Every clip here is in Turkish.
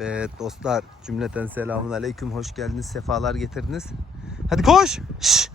Evet dostlar cümleten selamun aleyküm hoş geldiniz sefalar getirdiniz. Hadi koş. Şş.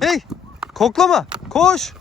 Hey koklama koş.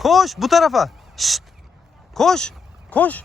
Koş bu tarafa. Şşt. Koş. Koş.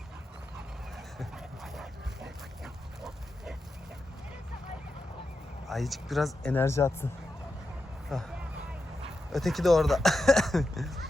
Ayıcık biraz enerji atsın. Ah. Öteki de orada.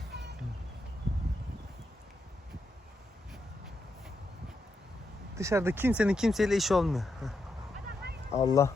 Dışarıda kimsenin kimseyle işi olmuyor. Allah.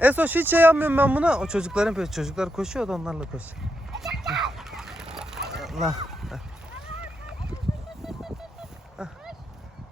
Esoş hiç şey yapmıyorum ben buna. O çocukların peşi. Çocuklar koşuyor da onlarla koş. Allah.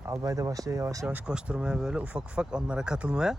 Albay da başlıyor yavaş yavaş koşturmaya böyle ufak ufak onlara katılmaya.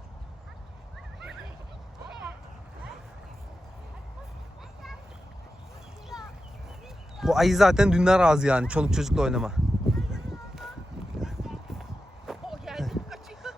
Bu ayı zaten dünden razı yani çoluk çocukla oynama.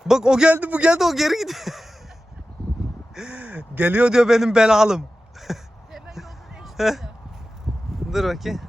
Bak o geldi bu geldi o geri gidiyor. Geliyor diyor benim belalım. Dur bakayım.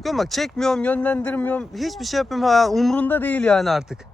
Görün bak çekmiyorum, yönlendirmiyorum, hiçbir şey yapmıyorum. Umrunda değil yani artık.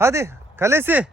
Hadi kalesi.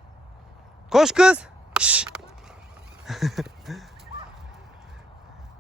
Koş kız.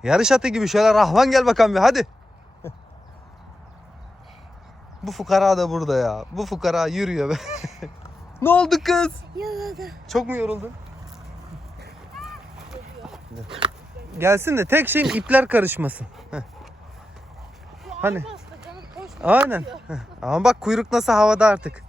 Yarış atı gibi şöyle rahvan gel bakalım bir hadi. Bu fukara da burada ya. Bu fukara yürüyor be. ne oldu kız? Yaladı. Çok mu yoruldun? Gelsin de tek şeyim ipler karışmasın. Heh. Hani? Aynen. Heh. Ama bak kuyruk nasıl havada artık.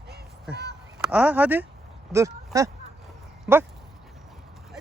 Aha hadi. Dur. Heh. Bak.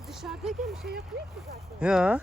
Dışarıdayken bir şey yapmıyor ki zaten. Ya.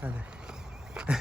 Hadi.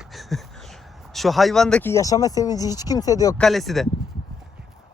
Şu hayvandaki yaşama sevinci hiç kimsede yok kalesi de.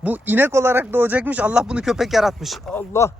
Bu inek olarak doğacakmış. Allah bunu köpek yaratmış. Allah.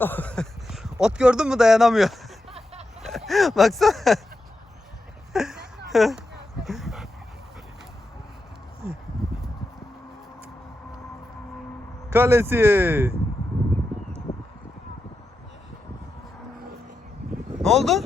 Ot gördün mü dayanamıyor. Baksana. Kalesi. Ne oldu?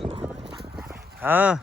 Ha.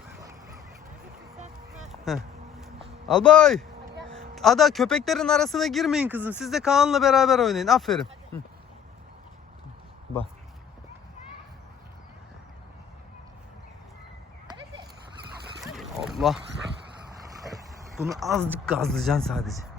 Heh. Albay. Ada köpeklerin arasına girmeyin kızım. Siz de Kaan'la beraber oynayın. Aferin. Bak. Allah. Bunu azıcık gazlayacaksın sadece.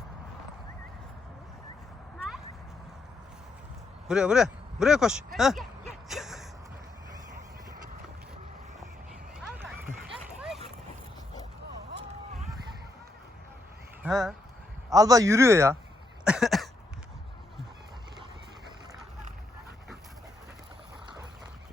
Buraya buraya. Buraya koş. Ha? Ha. Alba yürüyor ya.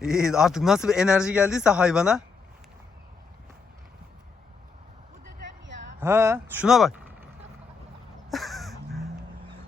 İyi artık nasıl bir enerji geldiyse hayvana. Bu dedem ya. Ha, şuna bak.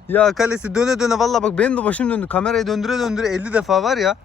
Ya kalesi döne döne vallahi bak benim de başım döndü. Kamerayı döndüre döndüre 50 defa var ya.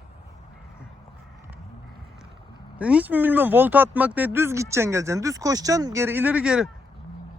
Ben hiç mi bilmiyorum volta atmak ne düz gideceksin geleceksin. Düz koşacaksın geri ileri geri.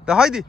De haydi.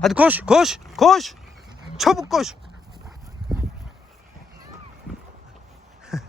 Hadi koş koş koş. Çabuk koş.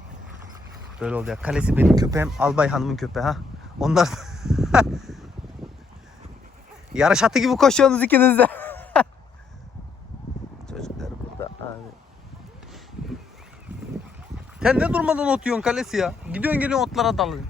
Böyle oldu ya. Kalesi benim köpeğim, Albay Hanım'ın köpeği ha. Onlar Yarış atı gibi koşuyorsunuz ikiniz de. Çocuklar burada abi. Sen ne durmadan ot yiyorsun kalesi ya? Gidiyorsun geliyorsun otlara dalıyorsun.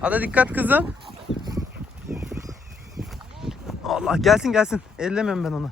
Hadi dikkat kızım. Allah gelsin gelsin. Ellemiyorum ben onu.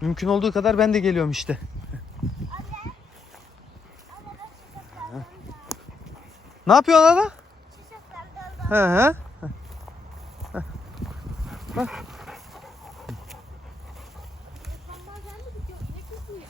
Mümkün olduğu kadar ben de geliyorum işte. Ne yapıyorsun ada? Hı hı. Yiyor?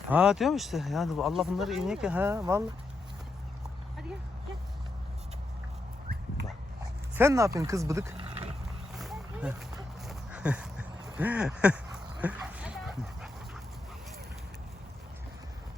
Ha diyorum işte. Yani bu Allah bunları inek ha vallahi. Hadi gel gel. Sen ne yapıyorsun kız bıdık?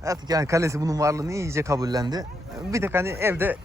Artık yani kalesi bunun varlığını iyice kabullendi. Bir tek hani evde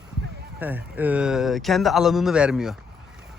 he, e, kendi alanını vermiyor.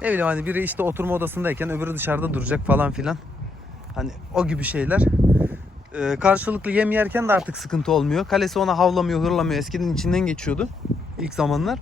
Ne bileyim hani biri işte oturma odasındayken öbürü dışarıda duracak falan filan. Hani o gibi şeyler. e, karşılıklı yem yerken de artık sıkıntı olmuyor. Kalesi ona havlamıyor, hırlamıyor. Eskiden içinden geçiyordu ilk zamanlar.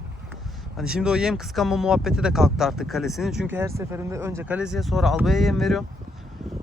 Hani şimdi o yem kıskanma muhabbeti de kalktı artık kalesinin. Çünkü her seferinde önce kalesiye sonra albaya yem veriyorum.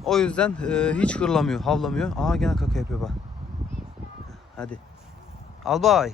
O yüzden e, hiç hırlamıyor, havlamıyor. Aa gene kaka yapıyor bak. Hadi. Albay.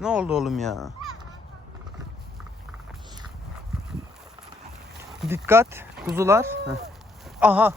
Ne oldu oğlum ya? Dikkat kuzular. Aha.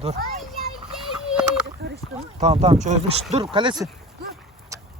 Dur. Tamam tamam çözdüm. Şşt, dur kalesi.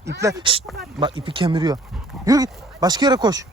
İpler. Şşt, bak ipi kemiriyor. Yürü git. Başka yere koş.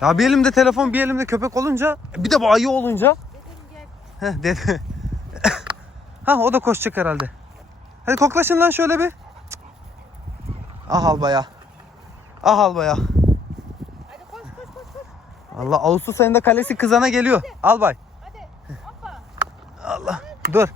Ya bir elimde telefon bir elimde köpek olunca bir de bu ayı olunca. Heh dedi. ha o da koşacak herhalde. Hadi koklaşın lan şöyle bir. Ah albaya. Ah albaya. Hadi koş koş koş koş. Allah Ağustos ayında kalesi kızana geliyor. Hadi. Hoppa. Allah. Dur.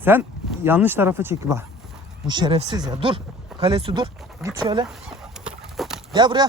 Sen yanlış tarafa çek bak. Bu şerefsiz ya. Dur. Kalesi dur. Git şöyle. Gel buraya.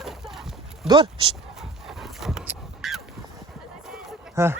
Dur. Şşt. Heh.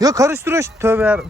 Yok karıştırıyor. işte. Tövbe yar.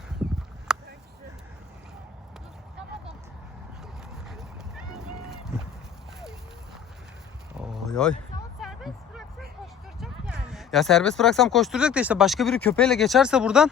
Oy oy. Sana serbest bıraksan koşturacak yani. Ya serbest bıraksam koşturacak da işte başka biri köpeğiyle geçerse buradan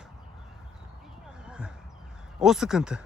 o sıkıntı.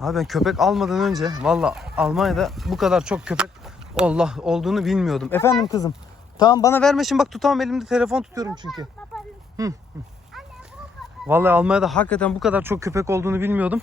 Abi ben köpek almadan önce valla Almanya'da bu kadar çok köpek Allah olduğunu bilmiyordum. Efendim kızım. Tamam bana verme şimdi bak tutamam elimde telefon tutuyorum çünkü. Hı. Vallahi Almanya'da hakikaten bu kadar çok köpek olduğunu bilmiyordum.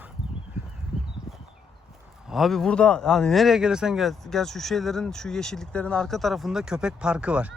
Abi burada yani nereye gelirsen gel, gel şu şeylerin şu yeşilliklerin arka tarafında köpek parkı var.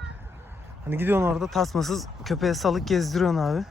Hani gidiyorsun orada tasmasız köpeğe salık gezdiriyorsun abi.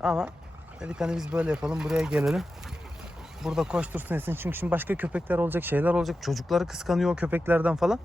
Ama dedik hani biz böyle yapalım buraya gelelim. Burada koştursun etsin çünkü şimdi başka köpekler olacak şeyler olacak. Çocukları kıskanıyor o köpeklerden falan.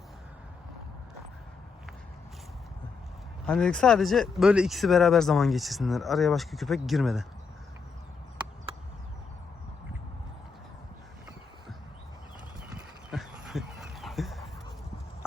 Hani dedik sadece böyle ikisi beraber zaman geçirsinler. Araya başka köpek girmeden.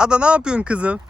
Ada ne yapıyorsun kızım?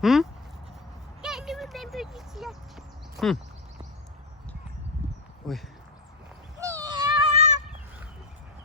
Hı? Kendimi ben büyüteceğim. Hı. Uy.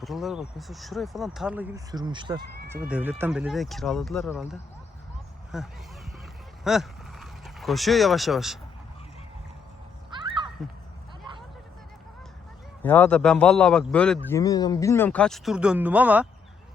Buralara bak mesela şurayı falan tarla gibi sürmüşler. Acaba devletten belediye kiraladılar herhalde. Heh. Heh. Koşuyor yavaş yavaş. Ya da ben vallahi bak böyle yemin ediyorum bilmiyorum kaç tur döndüm ama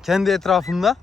kendi etrafımda.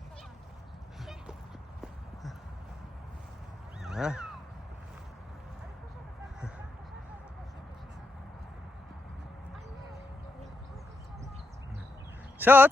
Çat.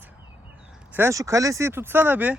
Sen şu kalesiyi tutsana bir.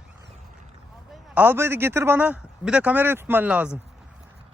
Albayı da getir bana. Bir de kamerayı tutman lazım.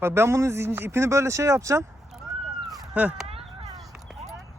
Bak ben bunun zincir, ipini böyle şey yapacağım. Heh.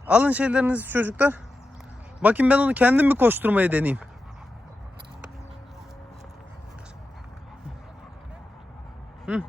Alın şeylerinizi çocuklar. Bakayım ben onu kendim mi koşturmayı deneyeyim. Hı.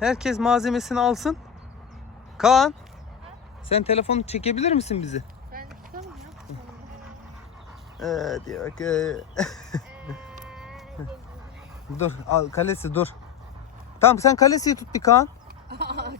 Herkes malzemesini alsın. Kaan. Sen telefonu çekebilir misin bizi? Ben tutamam ya. Hadi bak. ee. dur al kalesi dur. Tamam sen kalesiyi tut bir Kaan.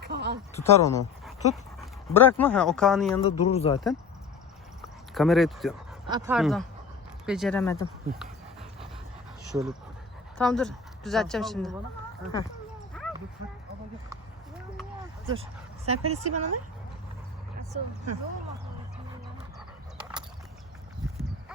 Kaan. Tutar onu. Tut. Bırakma. Ha, o Kaan'ın yanında durur zaten. Kamerayı tutuyor. Aa, pardon. Beceremedim. Şöyle. Tamam dur. Düzelteceğim Al şimdi. Dur. Sen perisi bana ver. Nasıl?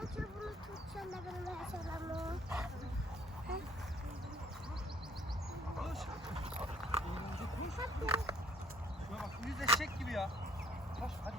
Açı bunu tutsan da bunu versene ama. Şuna bak yüz eşek gibi ya. Koş hadi.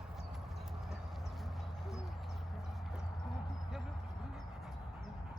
Gel buraya.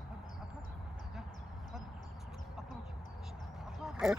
Hadi atla. Gel. Hadi. Atla bakayım. Şşt, Atla. Atla. Atla. Atla. Hadi. Atla. Atla. Hadi. Atla. Atla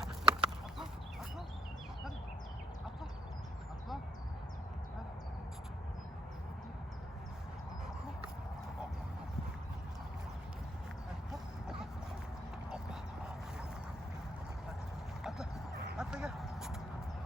gel.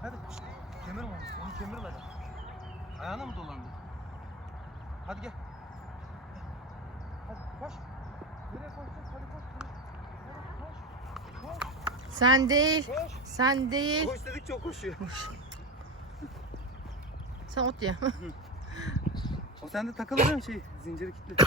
Hadi. Şşt, Kemirme onu. Onu kemirme de. Ayağına mı dolandı? Hadi gel. Hadi koş. Nereye koştun? Hadi koş. Hadi koş. Koş. Sen değil. Koş. Sen değil. Koş dedik çok koşuyor. Sen ot ye. O sende takılır mı şey? Zinciri kilitli.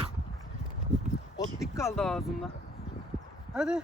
Ot dik kaldı ağzında. Hadi.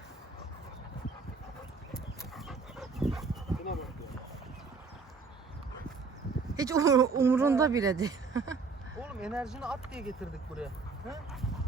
Hiç umur- umurunda bile değil. Oğlum enerjini at diye getirdik buraya. He?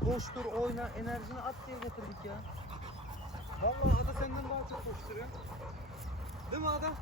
Koştur, oyna, enerjini at diye getirdik ya. Vallahi Ada senden daha çok koşturuyor. Değil mi Ada?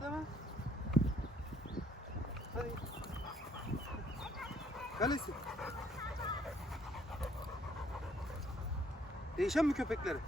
Değil mi? Hadi. Kalesi. Değişen mi köpekleri?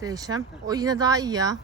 Değişem. O yine daha iyi ya.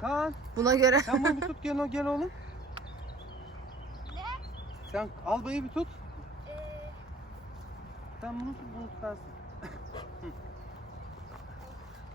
Tamam. Buna göre. Sen bunu bir tut gel, gel oğlum. Sen albayı bir tut. Ee, Sen bunu, bunu tutarsın.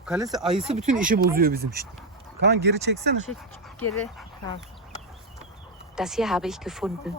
Kalesi ayısı bütün işi bozuyor bizim. Şşt. Kaan geri çeksene. Çek geri. Tamam. Das hier habe ich gefunden.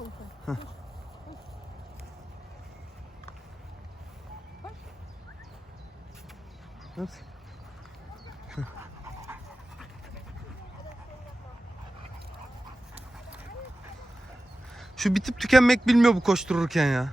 Şu bitip tükenmek bilmiyor bu koştururken ya.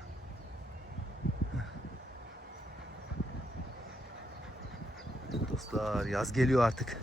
Dostlar yaz geliyor artık.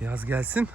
Yaz gelsin.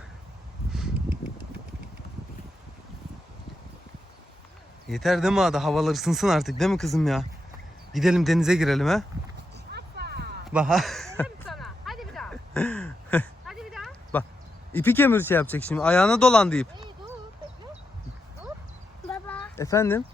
Yeter değil mi Ada? Havalar ısınsın artık değil mi kızım ya? Gidelim denize girelim ha. Bak. Hadi bir daha. Hadi bir daha. İpi kemir şey yapacak şimdi. Ayağına dolandı ip. İyi dur. Bekle. baba Efendim?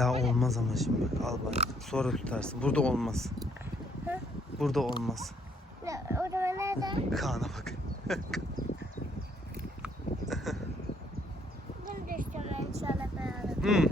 Daha olmaz ama şimdi. Al bak. Sonra tutarsın. Burada olmaz. Burada olmaz. Ne, o zaman nerede? Kaan'a bak. Beraber. Hı.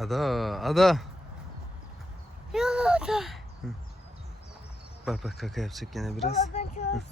Ada, ada. Yok oldu. Bak bak kaka yapacak gene biraz. Baba ben çok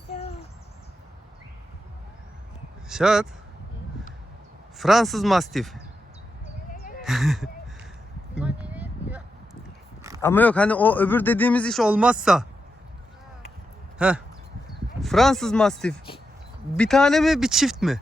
istiyorum. Şat. Fransız mastif. Ama yok hani o öbür dediğimiz iş olmazsa. Heh. Fransız mastif. Bir tane mi bir çift mi?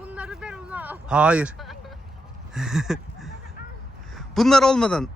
Bunları ben ona. Hayır. Bunlar olmadan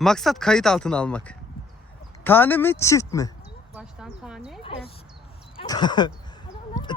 maksat kayıt altına almak. Tane mi çift mi? Baştan tane de.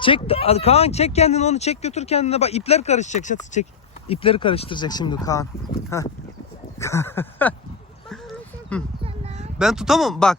Çek Kaan çek kendini onu çek götür kendine bak ipler karışacak çatı çek. İpleri karıştıracak şimdi Kaan. Ben tutamam bak.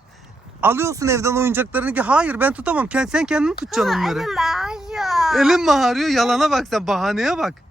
Alıyorsun evden oyuncaklarını ki hayır ben tutamam. Sen kendin tutacaksın onları. Elim ağrıyor. Elim mi ağrıyor? Yalana bak sen bahaneye bak.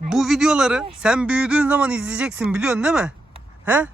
Bu videoları sen büyüdüğün zaman izleyeceksin biliyorsun değil mi? He?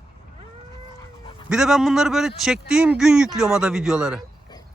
Bir de ben bunları böyle çektiğim gün yüklüyorum ada videoları.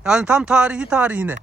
Yani tam tarihi tarihine.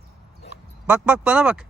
Bak bak bana bak.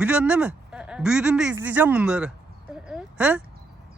Biliyorsun değil mi? Büyüdüğünde izleyeceğim bunları. He?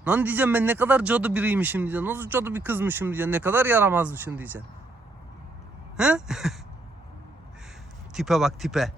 Lan diyeceğim ben ne kadar cadı biriymişim diyeceğim. Nasıl cadı bir kızmışım diyeceğim. Ne kadar yaramazmışım diyeceğim. He? tipe bak tipe.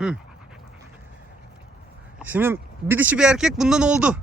Çıkarıyor. Şimdi bir dişi bir erkek bundan oldu.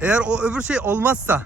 Eğer o öbür şey olmazsa.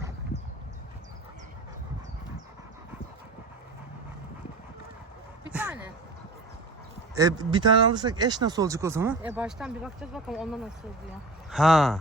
Bir tane. E, bir tane alırsak eş nasıl olacak o zaman? E baştan bir bakacağız bakalım onda nasıl oluyor. Ha.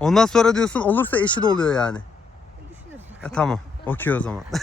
Ondan sonra diyorsun olursa eşi de oluyor yani. E, düşünürüz. E, tamam. Okey o zaman.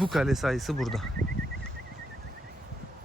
Bu kale sayısı burada.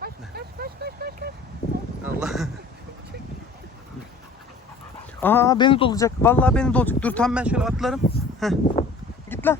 Kaç kaç kaç kaç kaç kaç. Allah. Aa beni dolacak. Vallahi beni dolacak. Dur tam ben şöyle atlarım. Heh. Git lan.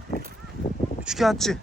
Üçkağıtçı.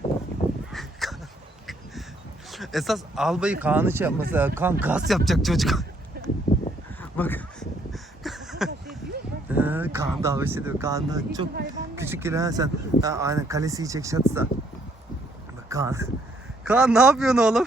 Esas albayı Kaan'ı şey yapması. Kaan kas yapacak çocuk. Bak. Ee, Kaan da şey diyor. Kaan da çok küçük ha sen. Ha, aynen kalesi çek şatsa. Bak Kaan. Kaan ne yapıyorsun oğlum?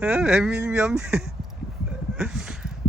He, ben bilmiyorum diye.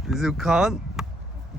Bizim Kaan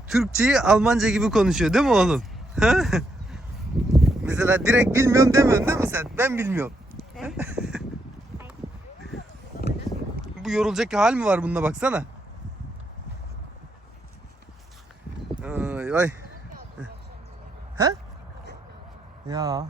Türkçeyi Almanca gibi konuşuyor değil mi oğlum? Mesela direkt bilmiyorum demiyorsun değil mi sen? Ben bilmiyorum. Bu yorulacak hal mi var bunda baksana. Ay ay. He? Ya.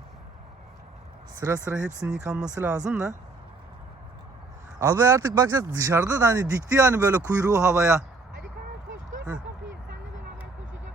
Sıra sıra hepsinin yıkanması lazım da. Albay artık bakacağız dışarıda da hani dikti yani böyle kuyruğu havaya. Ali koştur kapıyı. Seninle beraber koşacak?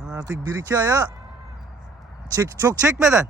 Yani artık bir iki aya çek, çok çekmeden.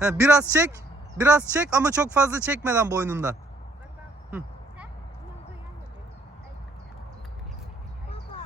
He, biraz çek. Biraz çek ama çok fazla çekmeden boynundan.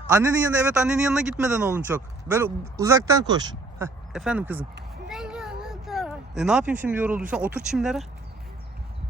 Annenin yanına evet annenin yanına gitmeden oğlum çok. Böyle uzaktan koş. Heh, efendim kızım. Ben yoruldum. E ne yapayım şimdi yorulduysan otur çimlere.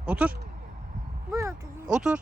Otur. Bu yoruldum. Otur.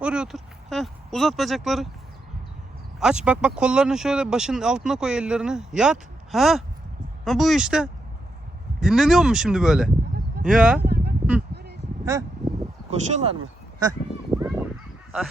Oraya otur. Heh, uzat bacakları. Aç bak bak kollarını şöyle başının altına koy ellerini. Yat. Ha? Ha bu işte. Dinleniyor mu şimdi böyle? Ya. Hı. Heh. Koşuyorlar mı? Ah.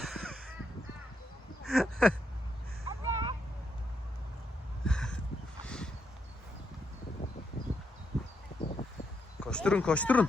koşturun koşturun.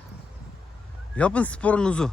Yapın sporunuzu.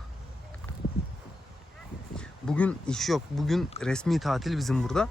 Bugün iş yok. Bugün resmi tatil bizim burada.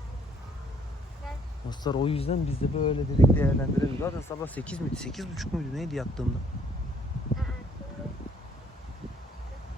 Dostlar o yüzden biz de böyle dedik değerlendirelim. Zaten sabah 8 miydi? 8.30 muydu? Neydi yattığımda?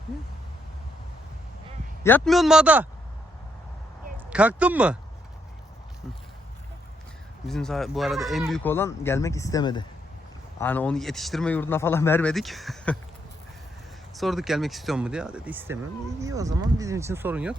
Hı? Yatmıyor mu Ada? Kalktın mı? Bizim bu arada en büyük olan gelmek istemedi. Hani onu yetiştirme yurduna falan vermedik. Sorduk gelmek istiyor mu diye. Dedi istemiyorum. İyi o zaman bizim için sorun yok.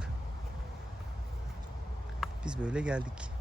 Biz böyle geldik.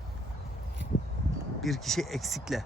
Bir kişi eksikle.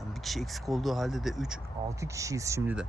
Yani bir kişi eksik olduğu halde de 3 6 kişiyiz şimdi de.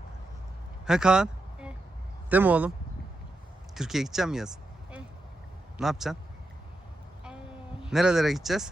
He Kaan? Evet. Değil mi oğlum? Türkiye'ye gideceğim mi yazın? Evet. Ne yapacaksın? Ee, Nerelere gideceğiz?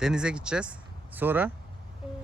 Denize gideceğiz. Sonra ee.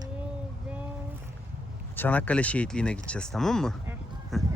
Çanakkale şehitliğine gideceğiz tamam mı? Tamam.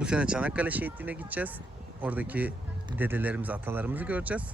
Bu sene Çanakkale şehitliğine gideceğiz. Oradaki dedelerimizi, atalarımızı göreceğiz.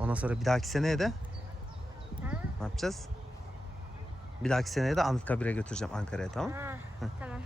Ondan sonra bir dahaki seneye de ne yapacağız? Bir dahaki seneye de Anıtkabir'e götüreceğim Ankara'ya tamam? Ha, tamam.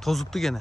Tozuttu gene.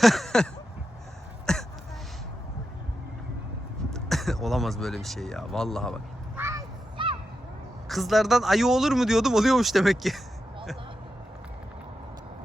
Olamaz böyle bir şey ya. Vallahi bak. Kızlardan ayı olur mu diyordum. Oluyormuş demek ki.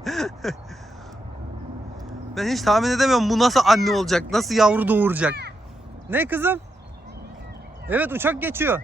ben hiç tahmin edemiyorum bu nasıl anne olacak. Nasıl yavru doğuracak. Ne kızım? Evet uçak geçiyor.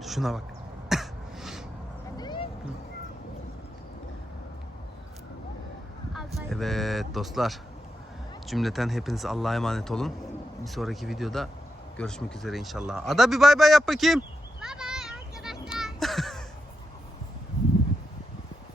Şuna bak. Evet dostlar. Cümleten hepiniz Allah'a emanet olun. Bir sonraki videoda görüşmek üzere inşallah. Ada bir bay bay yap bakayım. Bye bye.